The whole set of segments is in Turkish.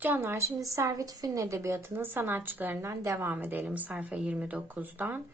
Canlar şimdi Servet Fünun Edebiyatı'nın sanatçılarından devam edelim sayfa 29'dan.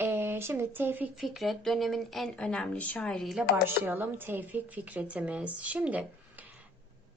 Ee, şimdi Tevfik Fikret dönemin en önemli şairiyle başlayalım. Tevfik Fikret'imiz. Şimdi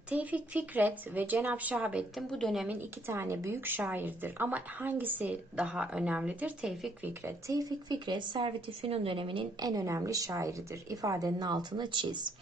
Tevfik Fikret ve Cenap Şahabettin bu dönemin iki tane büyük şairdir. Ama hangisi daha önemlidir? Tevfik Fikret. Tevfik Fikret Servet-i Fünun döneminin en önemli şairidir. İfadenin altını çiz.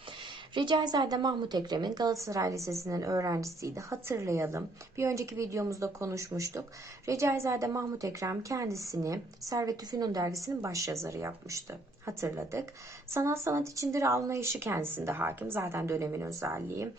Recaizade Mahmut Ekrem'in Galatasaray Lisesi'nin öğrencisiydi. Hatırlayalım. Bir önceki videomuzda konuşmuştuk. Recaizade Mahmut Ekrem kendisini Servet-i dergisinin başyazarı yapmıştı. Hatırladık. Sanat sanat içindir anlayışı kendisinde hakim. Zaten dönemin özelliği.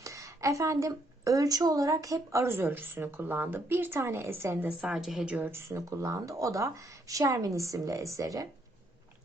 Efendim ölçü olarak hep aruz ölçüsünü kullandı. Bir tane eserinde sadece hece ölçüsünü kullandı. O da Şermin isimli eseri.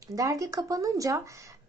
Dergi kapanınca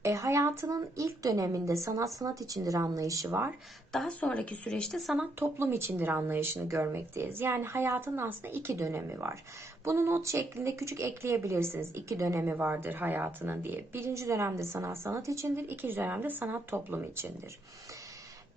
e, hayatının ilk döneminde sanat sanat içindir anlayışı var. Daha sonraki süreçte sanat toplum içindir anlayışını görmekteyiz. Yani hayatın aslında iki dönemi var. Bunu not şeklinde küçük ekleyebilirsiniz. İki dönemi vardır hayatının diye. Birinci dönemde sanat sanat içindir, ikinci dönemde sanat toplum içindir.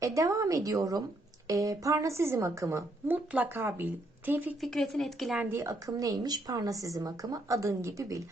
E, devam ediyorum. E, Parnasizm akımı mutlaka bil. Tevfik Fikret'in etkilendiği akım neymiş? Parnasizm akımı adın gibi bil.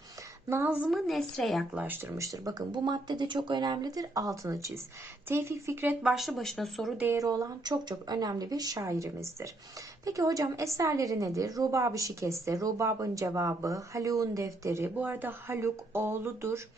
Nazım'ı nesre yaklaştırmıştır. Bakın bu madde de çok önemlidir. Altını çiz. Tevfik Fikret başlı başına soru değeri olan çok çok önemli bir şairimizdir. Peki hocam eserleri nedir? Rubab-ı Şikeste, Rubab'ın cevabı, Haluk'un defteri. Bu arada Haluk oğludur.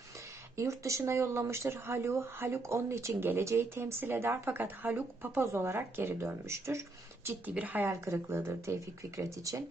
Yurt dışına yollamıştır Haluk. Haluk onun için geleceği temsil eder fakat Haluk papaz olarak geri dönmüştür. Ciddi bir hayal kırıklığıdır Tevfik Fikret için.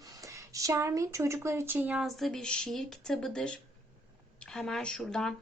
Şermin çocuklar için yazdığı bir şiir kitabıdır. Hemen şuradan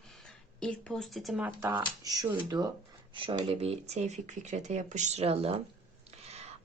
ilk postitim hatta şuydu. Şöyle bir Tevfik Fikret'e yapıştıralım.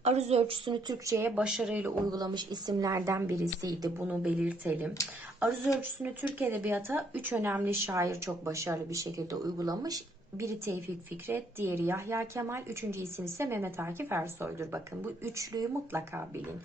Aruz ölçüsünü Türkçe'ye başarıyla uygulamış isimlerden birisiydi. Bunu belirtelim. Aruz ölçüsünü Türk Edebiyat'a üç önemli şair çok başarılı bir şekilde uygulamış. Biri Tevfik Fikret, diğeri Yahya Kemal, üçüncü isim ise Mehmet Akif Ersoy'dur. Bakın bu üçlüyü mutlaka bilin.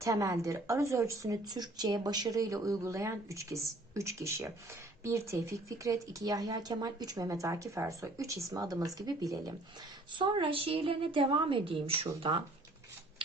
Temeldir. Aruz ölçüsünü Türkçe'ye başarıyla uygulayan üç. Üç kişi. 1 Tevfik Fikret, 2 Yahya Kemal, 3 Mehmet Akif Ersoy. 3 ismi adımız gibi bilelim. Sonra şiirlerine devam edeyim şuradan.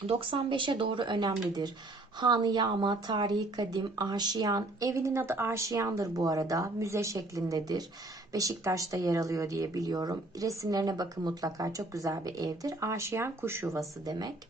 95'e doğru önemlidir. Hanı Yağma, Tarihi Kadim, Aşiyan. Evinin adı Aşiyan'dır bu arada. Müze şeklindedir. Beşiktaş'ta yer alıyor diye biliyorum. Resimlerine bakın mutlaka. Çok güzel bir evdir. Aşiyan kuş yuvası demek.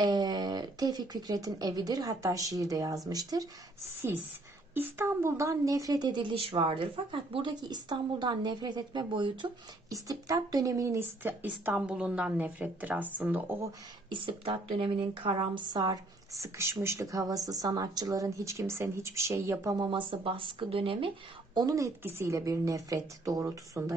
Ee, Tevfik Fikret'in evidir. Hatta şiirde yazmıştır. Sis. İstanbul'dan nefret ediliş vardır. Fakat buradaki İstanbul'dan nefret etme boyutu istibdat döneminin İstanbul'undan nefrettir aslında. O istibdat döneminin karamsar, sıkışmışlık havası, sanatçıların hiç kimsenin hiçbir şey yapamaması, baskı dönemi onun etkisiyle bir nefret doğrultusunda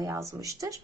yazmıştır.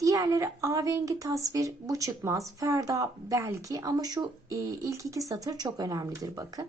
Diğerleri avengi tasvir bu çıkmaz. Ferda belki ama şu e, ilk iki satır çok önemlidir bakın.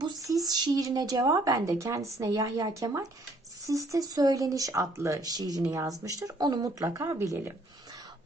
Bu Sis şiirine cevaben de kendisine Yahya Kemal Siste Söyleniş adlı şiirini yazmıştır. Onu mutlaka bilelim.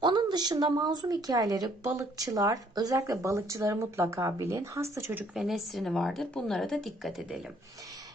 Onun dışında manzum hikayeleri balıkçılar, özellikle balıkçıları mutlaka bilin. Hasta çocuk ve nesrini vardır. Bunlara da dikkat edelim.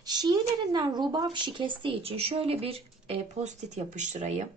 Şiirlerinden rubab şikesti için şöyle bir e, postit yapıştırayım.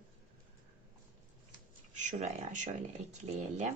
Şuraya şöyle ekleyelim.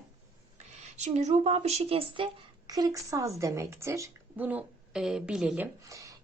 Şimdi rubab şikeste kırık saz demektir. Bunu e, bilelim.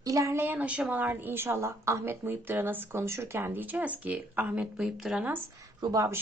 İlerleyen aşamalarda inşallah Ahmet Muhip Dıranas'ı konuşurken diyeceğiz ki Ahmet Muhip Dıranas Rubab-ı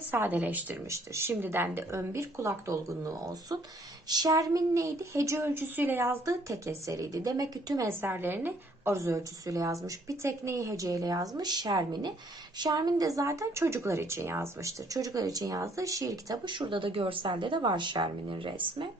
sadeleştirmiştir. Şimdiden de ön bir kulak dolgunluğu olsun. Şermin neydi? Hece ölçüsüyle yazdığı tek eseriydi. Demek ki tüm eserlerini aruz ölçüsüyle yazmış. Bir tek neyi heceyle yazmış? Şermin'i. Şermin de zaten çocuklar için yazmıştır. Çocuklar için yazdığı şiir kitabı. Şurada da görselde de var Şermin'in resmi.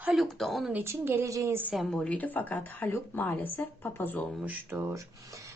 Haluk da onun için geleceğin sembolüydü fakat Haluk maalesef papaz olmuştur.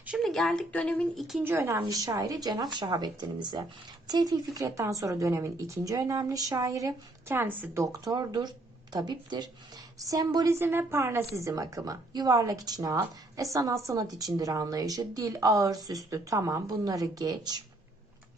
Şimdi geldik dönemin ikinci önemli şairi Cenap Şahabettin'imize. Tevfik Fikret'ten sonra dönemin ikinci önemli şairi. Kendisi doktordur, tabiptir. Sembolizm ve parnasizm akımı. Yuvarlak içine al. E sanat sanat içindir anlayışı. Dil ağır süslü tamam bunları geç.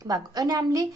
Bak önemli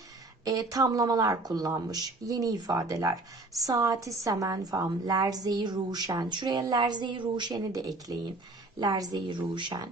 e, tamlamalar kullanmış. Yeni ifadeler. Saati semen fam, lerzeyi ruşen. Şuraya lerzeyi ruşeni de ekleyin. Lerzeyi ruşen.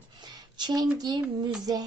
Çengi müze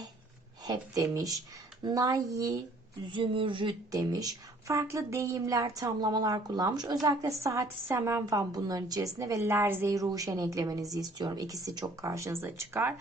hep demiş. Nayi zümürrüt demiş. Farklı deyimler, tamlamalar kullanmış. Özellikle saati semen falan bunların içerisinde ve lerzeyi ruşen eklemenizi istiyorum. İkisi çok karşınıza çıkar.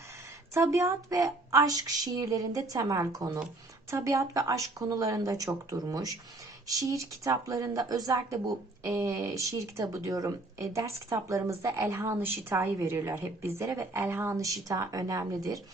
Tabiat ve aşk şiirlerinde temel konu. Tabiat ve aşk konularında çok durmuş. Şiir kitaplarında özellikle bu e, şiir kitabı diyorum e, ders kitaplarımızda Elhan-ı Şita'yı verirler hep bizlere ve Elhan-ı Şita önemlidir.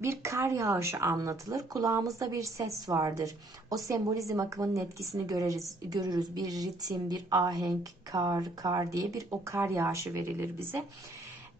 Bir kar yağışı anlatılır. Kulağımızda bir ses vardır. O sembolizm akımının etkisini görürüz. görürüz. Bir ritim, bir ahenk, kar, kar diye bir o kar yağışı verilir bize.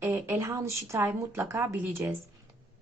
E, Elhan-ı Şita'yı mutlaka bileceğiz.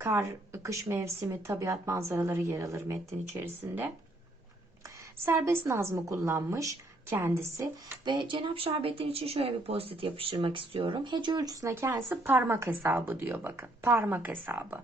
Kar, kış mevsimi, tabiat manzaraları yer alır metnin içerisinde. Serbest nazmı kullanmış kendisi ve Cenap Şerbettin için şöyle bir post yapıştırmak istiyorum. Hece ölçüsüne kendisi parmak hesabı diyor bakın. Parmak hesabı.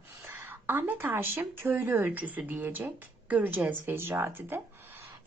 Ahmet Haşim köylü ölçüsü diyecek. Göreceğiz Fecrati'de.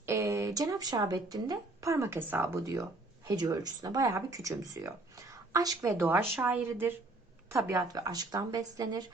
Ee, Cenap Şerbettin de parmak hesabı diyor. Hece ölçüsüne bayağı bir küçümsüyor. Aşk ve doğa şairidir. Tabiat ve aşktan beslenir.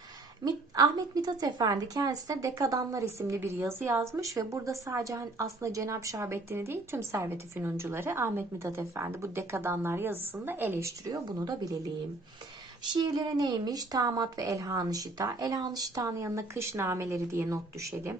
Ahmet Mithat Efendi kendisine Dekadanlar isimli bir yazı yazmış ve burada sadece hani aslında Cenab Şahbettin'i değil tüm servet Fünuncuları Ahmet Mithat Efendi bu Dekadanlar yazısında eleştiriyor. Bunu da bilelim. Şiirleri neymiş? Tamat ve Elhan-ı Şita. Elhan-ı Şita'nın yanına kış nameleri diye not düşelim.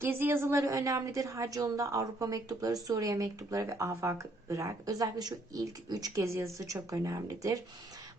Gezi yazıları önemlidir. Hac yolunda Avrupa mektupları, Suriye mektupları ve Afak Irak. Özellikle şu ilk üç gezi yazısı çok önemlidir.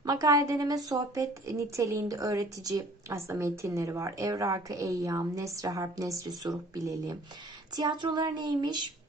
Makale deneme sohbet niteliğinde öğretici aslında metinleri var. Evrakı Eyyam, Nesri Harp, Nesri Suruh bilelim. Tiyatrolar neymiş?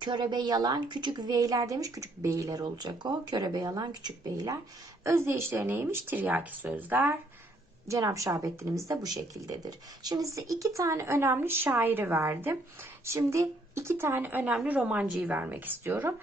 Körebe yalan küçük beyler demiş. Küçük beyler olacak o. Körebe yalan küçük beyler. Özdeyişleri neymiş? Tiryaki sözler. Cenab Şahbettinimiz de bu şekildedir. Şimdi size iki tane önemli şairi verdim. Şimdi iki tane önemli romancıyı vermek istiyorum.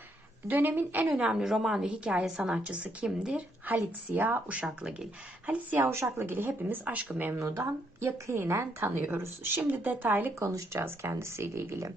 Dönemin en önemli roman ve hikaye sanatçısı kimdir? Halit Ziya Uşaklıgil. Halit Ziya Uşaklıgil'i hepimiz Aşkı Memnu'dan yakinen tanıyoruz. Şimdi detaylı konuşacağız kendisiyle ilgili.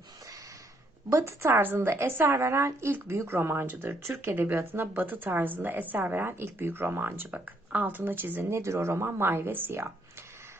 Batı tarzında eser veren ilk büyük romancıdır. Türk Edebiyatı'na Batı tarzında eser veren ilk büyük romancı bakın. Altında çizin nedir o roman? Mavi ve Siyah.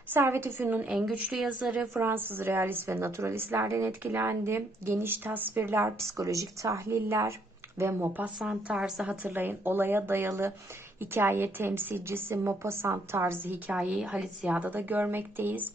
Servet-i Fünun'un en güçlü yazarı Fransız realist ve naturalistlerden etkilendi. Geniş tasvirler, psikolojik tahliller, ve Maupassant tarzı hatırlayın. Olaya dayalı hikaye temsilcisi Maupassant tarzı hikayeyi Halit Ziya'da da görmekteyiz.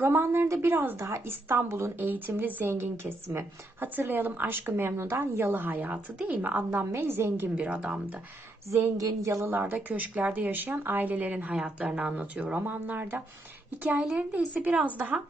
Romanlarında biraz daha İstanbul'un eğitimli zengin kesimi. Hatırlayalım Aşkı Memnu'dan yalı hayatı değil mi? Adnan Bey zengin bir adamdı. Zengin, yalılarda, köşklerde yaşayan ailelerin hayatlarını anlatıyor romanlarda. Hikayelerinde ise biraz daha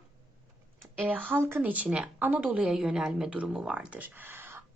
e, halkın içine, Anadolu'ya yönelme durumu vardır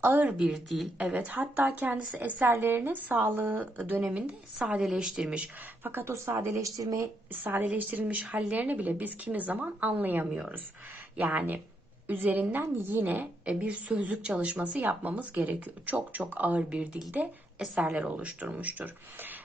ağır bir dil. Evet hatta kendisi eserlerini sağlığı döneminde sadeleştirmiş. Fakat o sadeleştirme sadeleştirilmiş hallerini bile biz kimi zaman anlayamıyoruz. Yani üzerinden yine e, bir sözlük çalışması yapmamız gerekiyor. Çok çok ağır bir dilde eserler oluşturmuştur.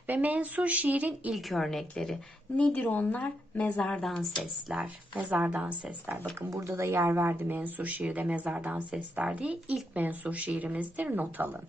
Ve mensur şiirin ilk örnekleri. Nedir onlar? Mezardan sesler. Mezardan sesler. Bakın burada da yer verdi mensur şiirde mezardan sesler diye. İlk mensur şiirimizdir. Not alın.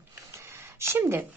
Şimdi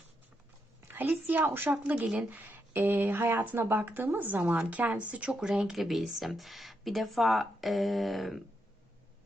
Halis Ziya Uşaklıgil'in e, hayatına baktığımız zaman kendisi çok renkli bir isim. Bir defa e,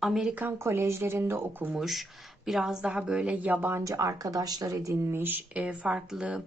Amerikan kolejlerinde okumuş. Biraz daha böyle yabancı arkadaşlar edinmiş. E, farklı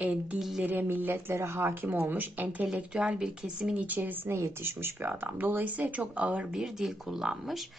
e, dillere, milletlere hakim olmuş, entelektüel bir kesimin içerisine yetişmiş bir adam. Dolayısıyla çok ağır bir dil kullanmış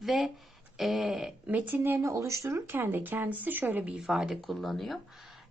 ve e, metinlerini oluştururken de kendisi şöyle bir ifade kullanıyor.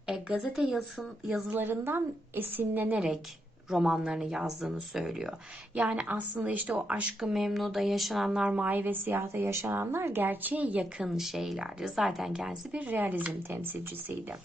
E, gazete yazın, yazılarından esinlenerek romanlarını yazdığını söylüyor. Yani aslında işte o aşkı memnuda yaşananlar, mavi ve siyahta yaşananlar gerçeğe yakın şeylerdir. Zaten kendisi bir realizm temsilcisiydi.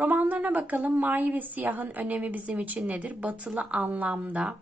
Romanlarına bakalım. Mavi ve Siyah'ın önemi bizim için nedir? Batılı anlamda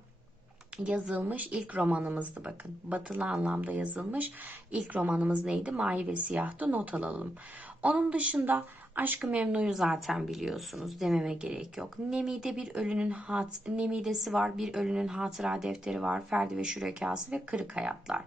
yazılmış ilk romanımızdı bakın. Batılı anlamda yazılmış ilk romanımız neydi? Mavi ve Siyah'tı. Not alalım. Onun dışında Aşkı Memnu'yu zaten biliyorsunuz. Dememe gerek yok. Nemi'de bir ölünün hat Nemi'desi var. Bir ölünün hatıra defteri var. Ferdi ve Şürekası ve Kırık Hayatlar.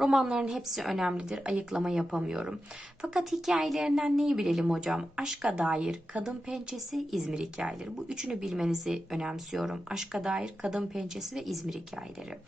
Romanların hepsi önemlidir. Ayıklama yapamıyorum. Fakat hikayelerinden neyi bilelim hocam? Aşka dair, kadın pençesi, İzmir hikayeleri. Bu üçünü bilmenizi önemsiyorum. Aşka dair, kadın pençesi ve İzmir hikayeleri.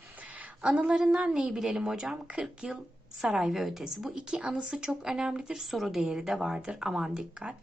Anılarından neyi bilelim hocam? 40 yıl Saray ve Ötesi. Bu iki anısı çok önemlidir. Soru değeri de vardır. Aman dikkat.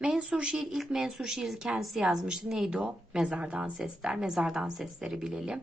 Mensur şiir ilk mensur şiiri kendisi yazmıştı. Neydi o? Mezardan sesler. Mezardan sesleri bilelim.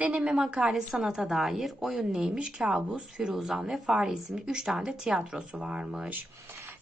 Deneme makale sanata dair. Oyun neymiş? Kabus, Firuzan ve Fare isimli 3 tane de tiyatrosu varmış.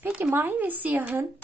Peki Mahi ve Siyah'ın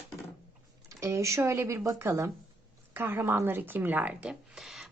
e, şöyle bir bakalım. Kahramanları kimlerdi?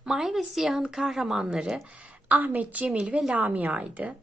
Mavi ve Siyah'ın kahramanları Ahmet Cemil ve Lamia'ydı.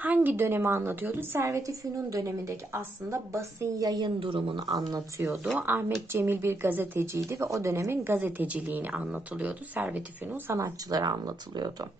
Hangi dönemi anlatıyordu? Servet-i Fünun dönemindeki aslında basın yayın durumunu anlatıyordu. Ahmet Cemil bir gazeteciydi ve o dönemin gazeteciliğini anlatılıyordu. Servet-i Fünun sanatçıları anlatılıyordu.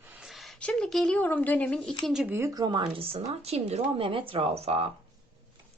Şimdi geliyorum dönemin ikinci büyük romancısına. Kimdir o? Mehmet Rauf'a.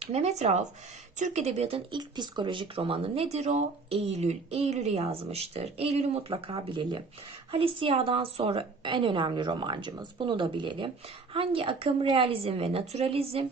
Mehmet Rauf, Türk Edebiyatı'nın ilk psikolojik romanı nedir o? Eylül. Eylül'ü yazmıştır. Eylül'ü mutlaka bilelim. Halis Ziya'dan sonra en önemli romancımız. Bunu da bilelim. Hangi akım? Realizm ve naturalizm.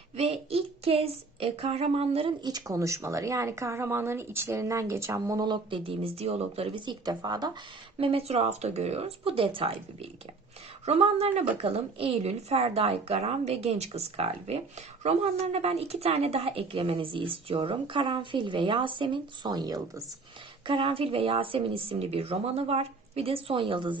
Ve ilk kez e, kahramanların iç konuşmaları yani kahramanların içlerinden geçen monolog dediğimiz diyalogları biz ilk defa da Mehmet Rauf'ta görüyoruz. Bu detay bir bilgi. Romanlarına bakalım. Eylül, Ferdai Garan ve Genç Kız Kalbi. Romanlarına ben iki tane daha eklemenizi istiyorum. Karanfil ve Yasemin, Son Yıldız. Karanfil ve Yasemin isimli bir romanı var. Bir de Son Yıldız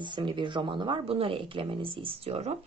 isimli bir romanı var. Bunları eklemenizi istiyorum.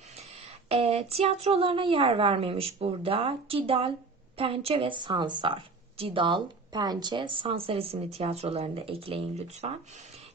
E, tiyatrolarına yer vermemiş burada. Cidal, Pençe ve Sansar. Cidal, Pençe, Sansar isimli tiyatrolarını da ekleyin lütfen.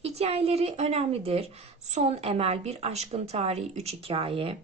Hikayeleri önemlidir. Son Emel, Bir Aşkın Tarihi, Üç Hikaye.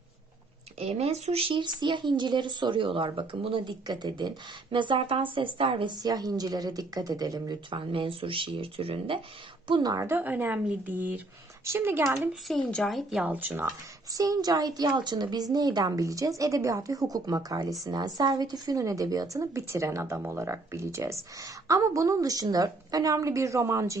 E, mensur şiir siyah incileri soruyorlar. Bakın buna dikkat edin. Mezardan sesler ve siyah incilere dikkat edelim lütfen mensur şiir türünde. Bunlar da önemlidir. Şimdi geldim Hüseyin Cahit Yalçın'a. Hüseyin Cahit Yalçın'ı biz neyden bileceğiz? Edebiyat ve hukuk makalesinden Servet-i edebiyatını bitiren adam olarak bileceğiz. Ama bunun dışında önemli bir romancı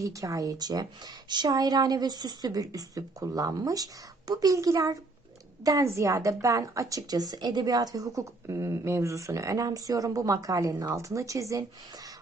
hikayeci, şairane ve süslü bir üslup kullanmış. Bu bilgiler den ziyade ben açıkçası edebiyat ve hukuk mevzusunu önemsiyorum. Bu makalenin altını çizin.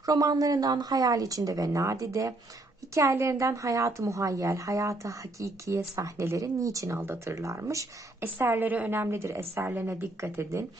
Romanlarından Hayal içinde ve Nadide, hikayelerinden hayatı muhayyel, hayatı hakikiye sahneleri niçin aldatırlarmış? Eserleri önemlidir, eserlerine dikkat edin.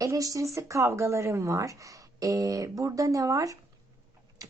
Eleştirisi kavgalarım var. Ee, burada ne var?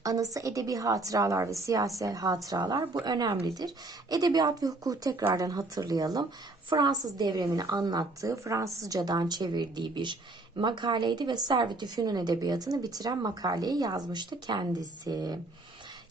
Anısı edebi hatıralar ve siyasi hatıralar bu önemlidir. Edebiyat ve hukuku tekrardan hatırlayalım. Fransız devrimini anlattığı, Fransızcadan çevirdiği bir makaleydi ve Servet-i Fünun edebiyatını bitiren makaleyi yazmıştı kendisi.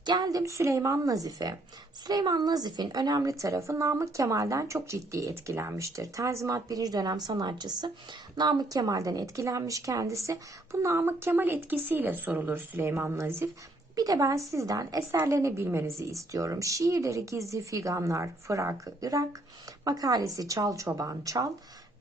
Geldim Süleyman Nazif'e. Süleyman Nazif'in önemli tarafı Namık Kemal'den çok ciddi etkilenmiştir. Tanzimat birinci dönem sanatçısı Namık Kemal'den etkilenmiş kendisi. Bu Namık Kemal etkisiyle sorulur Süleyman Nazif. Bir de ben sizden eserlerini bilmenizi istiyorum. Şiirleri Gizli Figanlar, Fırak, Irak, makalesi Çal Çoban Çal,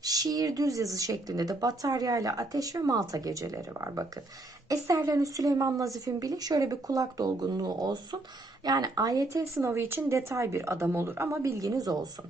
şiir düz yazı şeklinde de Batarya ile Ateş ve Malta Geceleri var bakın. Eserlerini Süleyman Nazif'in bilin şöyle bir kulak dolgunluğu olsun. Yani AYT sınavı için detay bir adam olur ama bilginiz olsun.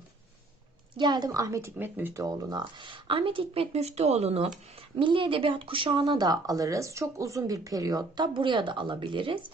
Geldim Ahmet Hikmet Müftüoğlu'na. Ahmet Hikmet Müftüoğlu'nu Milli Edebiyat kuşağına da alırız. Çok uzun bir periyotta buraya da alabiliriz.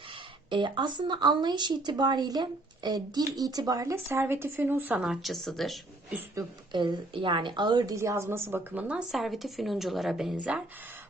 E, aslında anlayış itibariyle, e, dil itibariyle Servet-i Fünun sanatçısıdır. Üslup e, yani ağır dil yazması bakımından Servet-i Fünunculara benzer.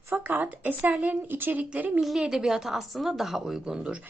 Fakat eserlerin içerikleri milli edebiyata aslında daha uygundur.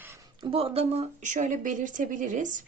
Bu adamı şöyle belirtebiliriz.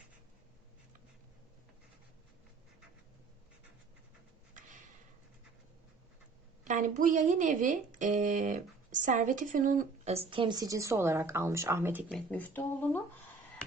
Yani bu yayın evi e, Servet-i Fünun e, temsilcisi olarak almış Ahmet Hikmet Müftüoğlu'nu.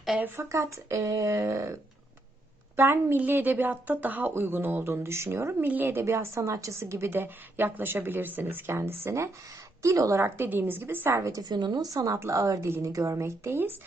E, fakat e, ben milli edebiyatta daha uygun olduğunu düşünüyorum. Milli edebiyat sanatçısı gibi de yaklaşabilirsiniz kendisine. Dil olarak dediğimiz gibi Servet-i Fünun'un sanatlı ağır dilini görmekteyiz.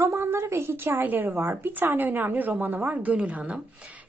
Romanları ve hikayeleri var. Bir tane önemli romanı var Gönül Hanım.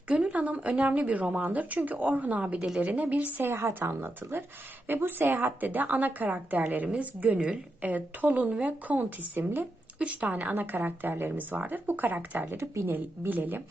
Gönül Hanım önemli bir romandır çünkü Orhun abidelerine bir seyahat anlatılır. Ve bu seyahatte de ana karakterlerimiz Gönül, e, Tolun ve Kont isimli üç tane ana karakterlerimiz vardır. Bu karakterleri bilelim.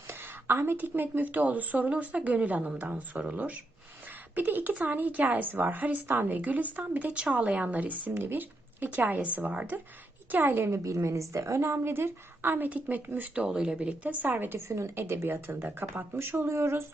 Ahmet Hikmet Müftüoğlu sorulursa Gönül Hanım'dan sorulur. Bir de iki tane hikayesi var. Haristan ve Gülistan bir de Çağlayanlar isimli bir hikayesi vardır. Hikayelerini bilmeniz de önemlidir. Ahmet Hikmet Müftüoğlu ile birlikte Servet-i Fünun edebiyatını da kapatmış oluyoruz.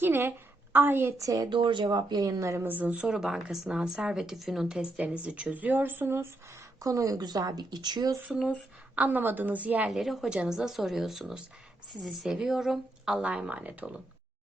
Yine AYT Doğru Cevap yayınlarımızın soru bankasından Servet-i Fünun testlerinizi çözüyorsunuz. Konuyu güzel bir içiyorsunuz. Anlamadığınız yerleri hocanıza soruyorsunuz. Sizi seviyorum. Allah'a emanet olun.